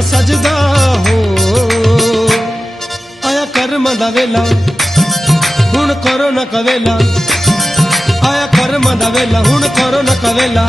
ਨਾ ਸਜਦਾ ਹੋ। ਆਇਆ ਕਰਮ ਦਾ ਵੇਲਾ, ਹੁਣ ਕਰੋ ਨਾ ਕਵੇਲਾ। ਆਇਆ ਕਰਮ ਦਾ ਵੇਲਾ, ਹੁਣ ਕਰੋ ਨਾ ਕਵੇਲਾ।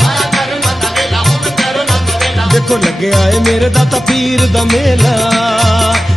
ਦੇਖੋ, ਲੱਗਿਆ ਏ ਮੇਰੇ ਦਾ ਪੀਰ ਦਾ ਮੇਲਾ।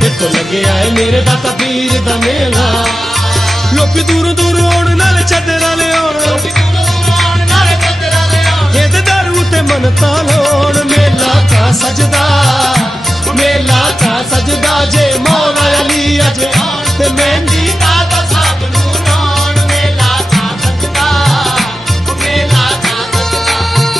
ਦੇਖੋ, ਲੱਗਿਆ ਏ ਮੇਰੇ ਦਾ ਪੀਰ ਦਾ ਮੇਲਾ। ਲੋਕੀ ਦੂਰ ਦੂਰ ਆਉਣ